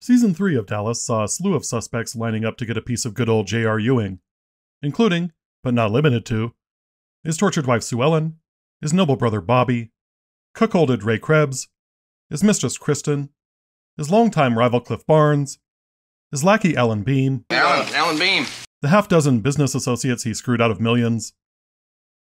Season 3 of Dallas saw a slew of suspects lining up to get a piece of good old J.R. Ewing, including, but not limited to, his tortured wife Sue Ellen, his noble brother Bobby, cuckolded Ray Krebbs, his mistress Kristin, his longtime rival Cliff Barnes, his lackey Alan Beam, Alan, Alan Beam. the half dozen business associates he screwed out of millions,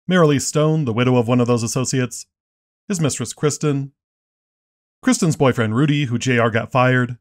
Marilee Stone, the widow of one of those associates, his mistress Kristin, Kristin's boyfriend Rudy, who JR got fired,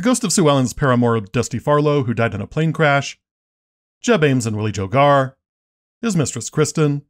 the ghost of Sue Ellen's paramour Dusty Farlow, who died in a plane crash, Jeb Ames and Willie Joe Garr, his mistress Kristin,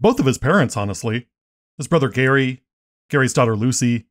both of his parents, honestly, his brother Gary, Gary's daughter Lucy,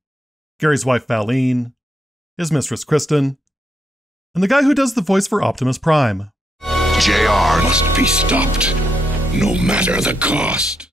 Gary's wife Valene, his mistress Kristin, and the guy who does the voice for Optimus Prime. JR must be stopped, no matter the cost.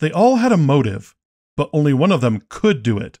They all had a motive, but only one of them could do it.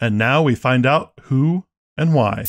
And now we find out who and why.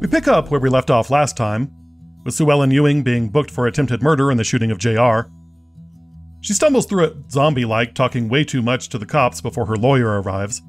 We pick up where we left off last time, with Sue Ellen Ewing being booked for attempted murder in the shooting of JR. She stumbles through it zombie like, talking way too much to the cops before her lawyer arrives.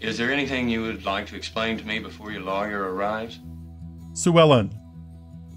Is there anything you would like to explain to me before your lawyer arrives? Sue Ellen,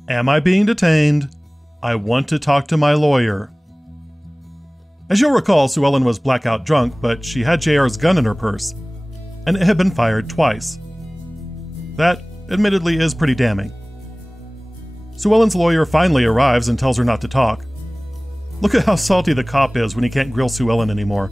am I being detained? I want to talk to my lawyer. As you'll recall, Sue Ellen was blackout drunk, but she had JR's gun in her purse, and it had been fired twice. That, admittedly, is pretty damning. Sue Ellen's lawyer finally arrives and tells her not to talk. Look at how salty the cop is when he can't grill Sue Ellen anymore.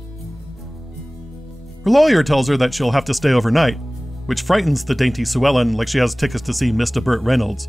Her lawyer tells her that she'll have to stay overnight, which frightens the dainty Sue Ellen like she has tickets to see Mr. Burt Reynolds.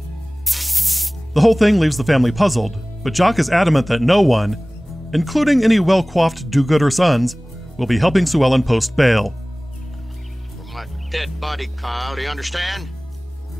The whole thing leaves the family puzzled, but Jock is adamant that no one, including any well coiffed do gooder sons, will be helping Sue Ellen post bail. For my dead body, Kyle, do you understand?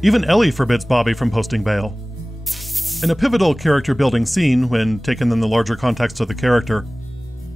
Even Ellie forbids Bobby from posting bail. In a pivotal character building scene, when taken in the larger context of the character,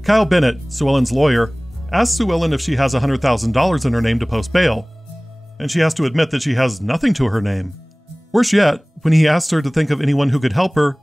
Kyle Bennett, Sue Ellen's lawyer, asks Sue Ellen if she has $100,000 in her name to post bail, and she has to admit that she has nothing to her name. Worse yet, when he asks her to think of anyone who could help her,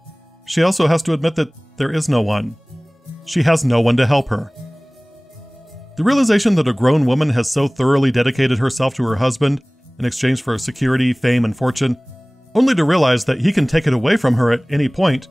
she also has to admit that there is no one. She has no one to help her. The realization that a grown woman has so thoroughly dedicated herself to her husband in exchange for security, fame, and fortune, only to realize that he can take it away from her at any point,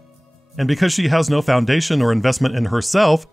and because she has no foundation or investment in herself,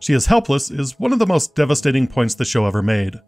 she is helpless, is one of the most devastating points the show ever made.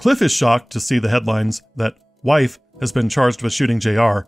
Cliff is shocked to see the headlines that wife has been charged with shooting JR.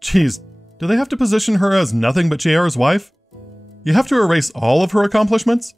Geez, do they have to position her as nothing but JR's wife? You have to erase all of her accomplishments?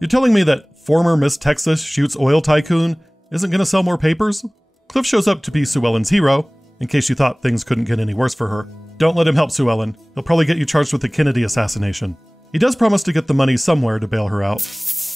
You're telling me that former Miss Texas shoots oil tycoon isn't going to sell more papers? Cliff shows up to be Sue Ellen's hero, in case you thought things couldn't get any worse for her. Don't let him help Sue Ellen. He'll probably get you charged with the Kennedy assassination. He does promise to get the money somewhere to bail her out.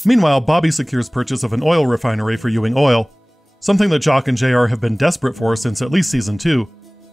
Meanwhile, Bobby secures purchase of an oil refinery for Ewing Oil, something that Jock and JR have been desperate for since at least season 2,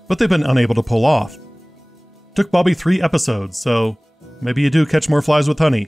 but they've been unable to pull off. Took Bobby three episodes, so maybe you do catch more flies with honey.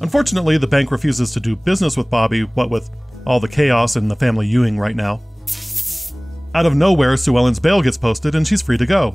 Unfortunately, the bank refuses to do business with Bobby, what with all the chaos in the family Ewing right now. Out of nowhere, Sue Ellen's bail gets posted and she's free to go.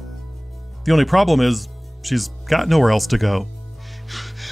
The only problem is, she's got nowhere else to go.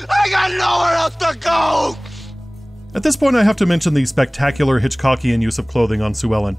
I got nowhere else to go! At this point, I have to mention the spectacular Hitchcockian use of clothing on Sue Ellen,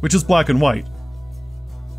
which is black and white.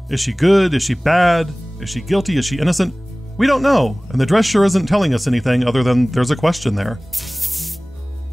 Is she good? Is she bad? Is she guilty? Is she innocent? We don't know, and the dress sure isn't telling us anything other than there's a question there.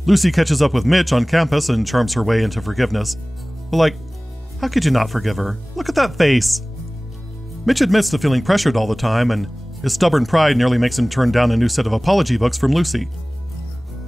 Lucy catches up with Mitch on campus and charms her way into forgiveness. But, like, how could you not forgive her? Look at that face! Mitch admits to feeling pressured all the time, and his stubborn pride nearly makes him turn down a new set of apology books from Lucy.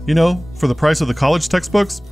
You know, for the price of the college textbooks,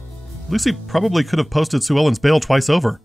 Lucy probably could have posted Sue Ellen's bail twice over.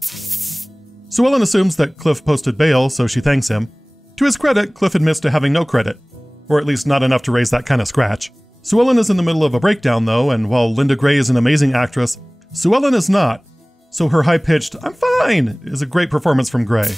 Sue Ellen assumes that Cliff posted bail, so she thanks him. To his credit, Cliff admits to having no credit, or at least not enough to raise that kind of scratch. Sue Ellen is in the middle of a breakdown, though, and while Linda Gray is an amazing actress, Sue Ellen is not, so her high pitched, I'm fine, is a great performance from Gray.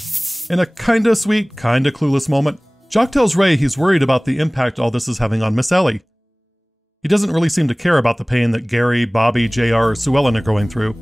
In a kinda sweet, kinda clueless moment, Jock tells Ray he's worried about the impact all this is having on Miss Ellie. He doesn't really seem to care about the pain that Gary, Bobby, JR, or Sue Ellen are going through.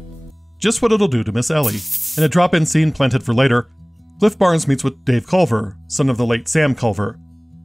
just what it'll do to Miss Ellie. In a drop in scene planted for later, Cliff Barnes meets with Dave Culver, son of the late Sam Culver.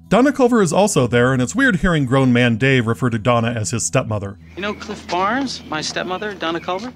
Donna Culver is also there, and it's weird hearing grown man Dave refer to Donna as his stepmother. You know Cliff Barnes, my stepmother, Donna Culver?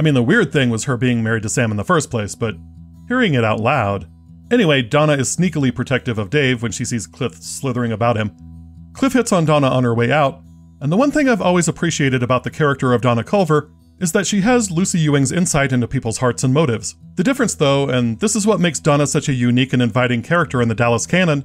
I mean, the weird thing was her being married to Sam in the first place, but hearing it out loud. Anyway, Donna is sneakily protective of Dave when she sees Cliff slithering about him. Cliff hits on Donna on her way out, and the one thing I've always appreciated about the character of Donna Culver is that she has Lucy Ewing's insight into people's hearts and motives. The difference, though, and this is what makes Donna such a unique and inviting character in the Dallas canon,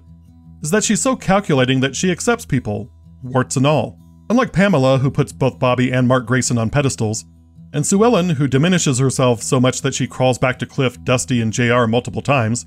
is that she's so calculating that she accepts people, warts and all. Unlike Pamela, who puts both Bobby and Mark Graison on pedestals, and Sue Ellen, who diminishes herself so much that she crawls back to Cliff, Dusty, and JR multiple times,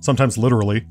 sometimes literally.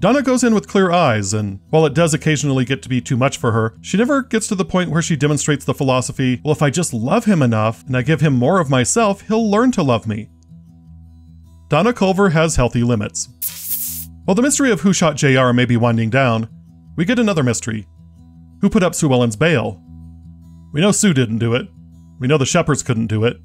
Donna goes in with clear eyes, and while it does occasionally get to be too much for her, she never gets to the point where she demonstrates the philosophy well, if I just love him enough and I give him more of myself, he'll learn to love me. Donna Culver has healthy limits. While the mystery of who shot JR may be winding down, we get another mystery. Who put up Sue Ellen's bail? We know Sue didn't do it. We know the Shepards couldn't do it.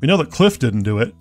We know that Cliff didn't do it.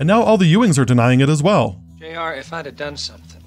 And now all the Ewings are denying it as well. JR, if I'd have done something,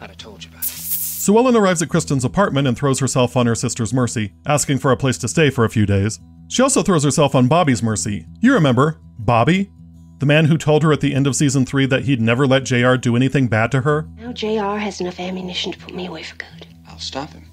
I'd have told you about it. Sue Ellen arrives at Kristin's apartment and throws herself on her sister's mercy, asking for a place to stay for a few days. She also throws herself on Bobby's mercy. You remember, Bobby? The man who told her at the end of season 3 that he'd never let JR do anything bad to her? Now JR has enough ammunition to put me away for good. I'll stop him.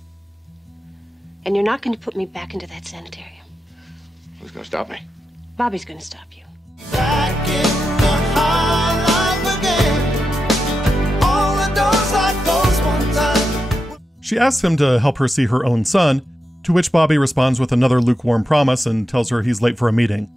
And you're not going to put me back into that sanitarium. Who's gonna stop me? Bobby's going to stop you. She asks him to help her see her own son, to which Bobby responds with another lukewarm promise and tells her he's late for a meeting.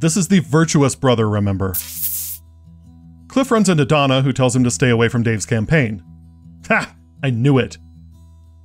This is the virtuous brother, remember. Cliff runs into Donna, who tells him to stay away from Dave's campaign. Ha! I knew it.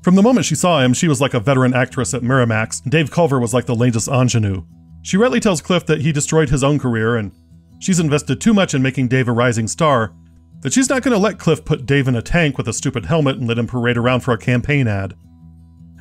From the moment she saw him, she was like a veteran actress at Miramax, and Dave Culver was like the latest ingenue. She rightly tells Cliff that he destroyed his own career, and she's invested too much in making Dave a rising star, that she's not going to let Cliff put Dave in a tank with a stupid helmet and let him parade around for a campaign ad.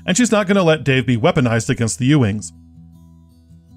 And she's not going to let Dave be weaponized against the Ewings.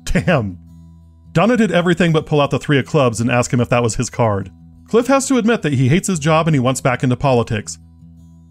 Damn. Donna did everything but pull out the three of clubs and ask him if that was his card. Cliff has to admit that he hates his job and he wants back into politics,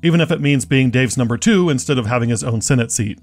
even if it means being Dave's number two instead of having his own Senate seat.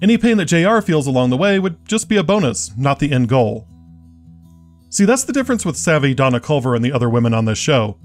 Any pain that JR feels along the way would just be a bonus, not the end goal. See, that's the difference with savvy Donna Culver and the other women on this show.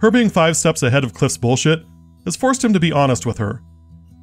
Her being five steps ahead of Cliff's bullshit has forced him to be honest with her.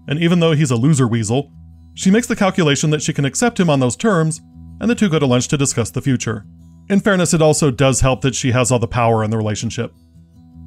And even though he's a loser weasel, she makes the calculation that she can accept him on those terms, and the two go to lunch to discuss the future. In fairness, it also does help that she has all the power in the relationship.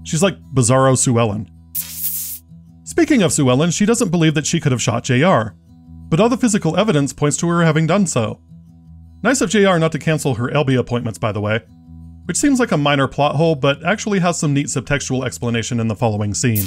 She's like Bizarro Sue Ellen. Speaking of Sue Ellen, she doesn't believe that she could have shot JR, but all the physical evidence points to her having done so. Nice of JR not to cancel her Elby appointments, by the way, which seems like a minor plot hole, but actually has some neat subtextual explanation in the following scene.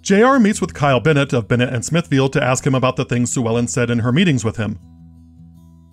JR meets with Kyle Bennett of Bennett and Smithfield to ask him about the things Sue Ellen said in her meetings with him.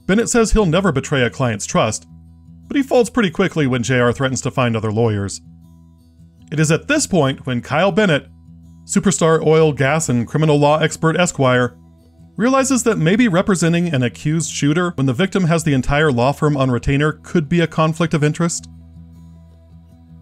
Bennett says he'll never betray a client's trust, but he folds pretty quickly when JR threatens to find other lawyers. It is at this point when Kyle Bennett, superstar oil, gas, and criminal law expert Esquire, realizes that maybe representing an accused shooter when the victim has the entire law firm on retainer could be a conflict of interest.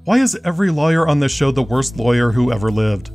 Why is every lawyer on this show the worst lawyer who ever lived?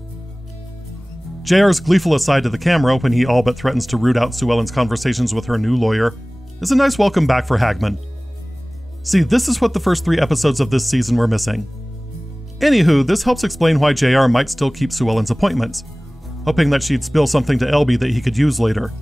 JR's gleeful aside to the camera when he all but threatens to root out Sue Ellen's conversations with her new lawyer is a nice welcome back for Hagman. See, this is what the first three episodes of this season were missing. Anywho, this helps explain why JR might still keep Sue Ellen's appointments, hoping that she'd spill something to Elby that he could use later.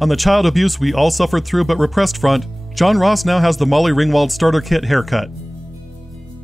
On the child abuse we all suffered through but repressed front, John Ross now has the Molly Ringwald starter kit haircut.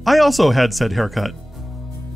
I also had said haircut.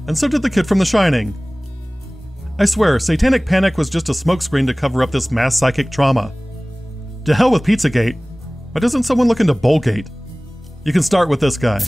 And so did the kid from The Shining. I swear, Satanic Panic was just a smokescreen to cover up this mass psychic trauma. To hell with Pizzagate. Why doesn't someone look into Bowlgate? You can start with this guy.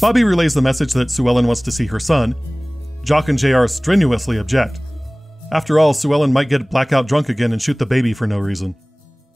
Bobby relays the message that Sue Ellen wants to see her son. Jock and JR strenuously object. After all, Sue Ellen might get blackout drunk again and shoot the baby for no reason.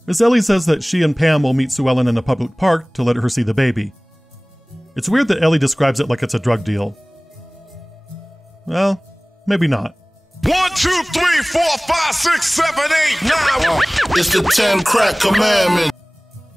Miss Ellie says that she and Pam will meet Sue Ellen in a public park to let her see the baby. It's weird that Ellie describes it like it's a drug deal. Well, maybe not. One, two, three, four, five, six, seven, eight, nine. It's the Ten Crack commandment.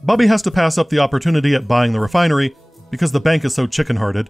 Bobby has to pass up the opportunity at buying the refinery because the bank is so chicken hearted.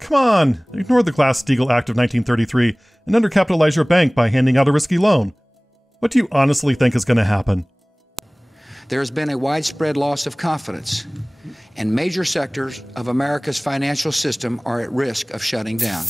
Come on, ignore the Glass-Steagall Act of 1933 and undercapitalize your bank by handing out a risky loan. What do you honestly think is going to happen? There has been a widespread loss of confidence, and major sectors of America's financial system are at risk of shutting down.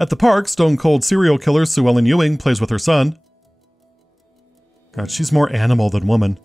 At the park, stone cold serial killer Sue Ellen Ewing plays with her son. God, she's more animal than woman.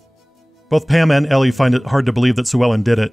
Both Pam and Ellie find it hard to believe that Sue Ellen did it,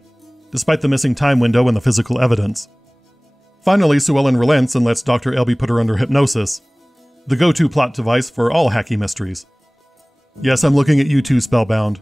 despite the missing time window and the physical evidence. Finally, Sue Ellen relents and lets Dr. Elby put her under hypnosis, the go to plot device for all hacky mysteries. Yes, I'm looking at you too, Spellbound.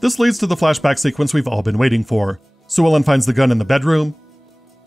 This leads to the flashback sequence we've all been waiting for. Sue Ellen finds the gun in the bedroom.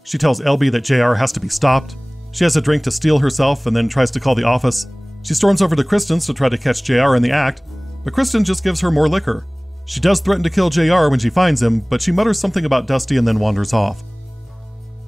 She tells Elby that JR has to be stopped. She has a drink to steel herself and then tries to call the office. She storms over to Kristin's to try to catch JR in the act, but Kristin just gives her more liquor. She does threaten to kill JR when she finds him, but she mutters something about Dusty and then wanders off.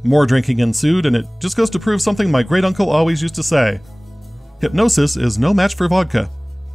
More drinking ensued, and it just goes to prove something my great uncle always used to say hypnosis is no match for vodka.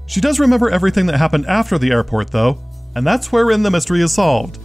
She does remember everything that happened after the airport, though, and that's wherein the mystery is solved.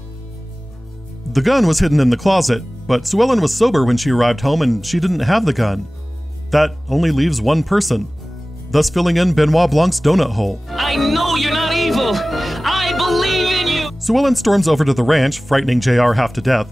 The gun was hidden in the closet, but Sue Ellen was sober when she arrived home and she didn't have the gun. That only leaves one person, thus filling in Benoit Blanc's donut hole. I know. I believe in you. Sue Ellen storms over to the ranch, frightening JR half to death,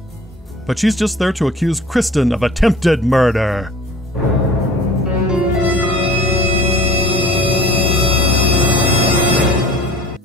but she's just there to accuse Kristin of attempted murder.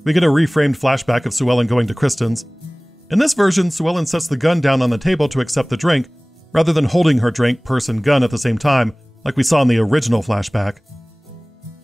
We get a reframed flashback of Sue Ellen going to Kristin's. In this version, Sue Ellen sets the gun down on the table to accept the drink, rather than holding her drink, purse, and gun at the same time, like we saw in the original flashback.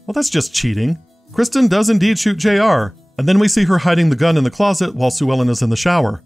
Well, that's just cheating. Kristin does indeed shoot JR, and then we see her hiding the gun in the closet while Sue Ellen is in the shower.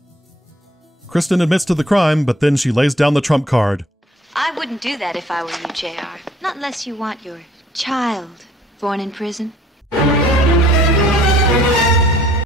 Kristin admits to the crime, but then she lays down the trump card. I wouldn't do that if I were you, JR. Not unless you want your child born in prison.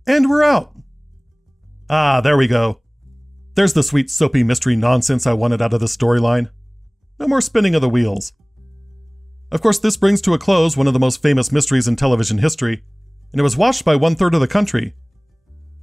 And we're out. Ah, there we go. There's the sweet soapy mystery nonsense I wanted out of this storyline. No more spinning of the wheels. Of course, this brings to a close one of the most famous mysteries in television history, and it was watched by one third of the country.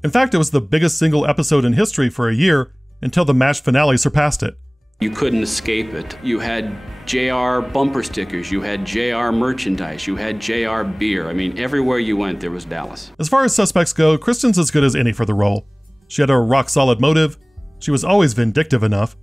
In fact, it was the biggest single episode in history for a year until the M*A*S*H finale surpassed it. You couldn't escape it. You had JR bumper stickers, you had JR merchandise, you had JR beer. I mean, everywhere you went, there was Dallas. As far as suspects go, Kristin's as good as any for the role. She had a rock solid motive, she was always vindictive enough,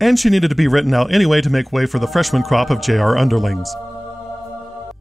and she needed to be written out anyway to make way for the freshman crop of JR underlings.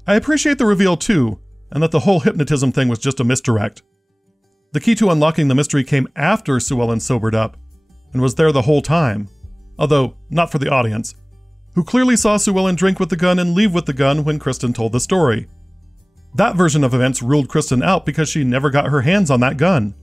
I appreciate the reveal too, and that the whole hypnotism thing was just a misdirect. The key to unlocking the mystery came after Sue Ellen sobered up, and was there the whole time although not for the audience, who clearly saw Sue Ellen drink with the gun and leave with the gun when Kristin told the story. That version of events ruled Kristin out because she never got her hands on that gun.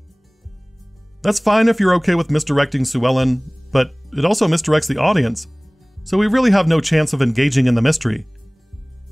That's fine if you're okay with misdirecting Sue Ellen, but it also misdirects the audience, so we really have no chance of engaging in the mystery.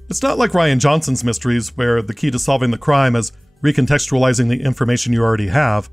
It's not like Rian Johnson's mysteries, where the key to solving the crime is recontextualizing the information you already have.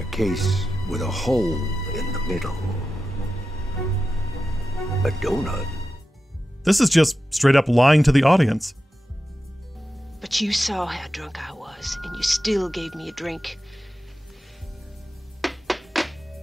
A case with a hole in the middle a donut. This is just straight up lying to the audience. But you saw how drunk I was, and you still gave me a drink.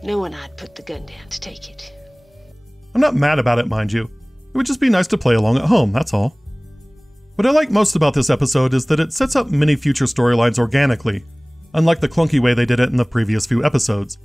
Knowing I'd put the gun down to take it. I'm not mad about it, mind you. It would just be nice to play along at home, that's all. What I like most about this episode is that it sets up many future storylines organically, unlike the clunky way they did it in the previous few episodes.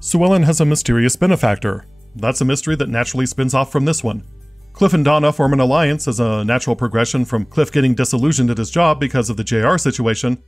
Sue Ellen has a mysterious benefactor, that's a mystery that naturally spins off from this one. Cliff and Donna form an alliance as a natural progression from Cliff getting disillusioned at his job because of the JR situation.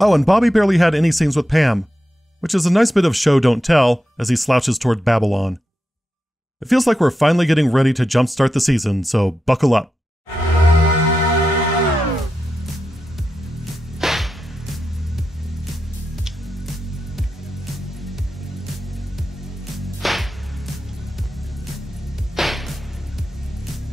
Oh, and Bobby barely had any scenes with Pam, which is a nice bit of show don't tell as he slouches toward Babylon. It feels like we're finally getting ready to jumpstart the season, so buckle up.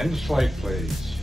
End slate, please.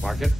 Mark it.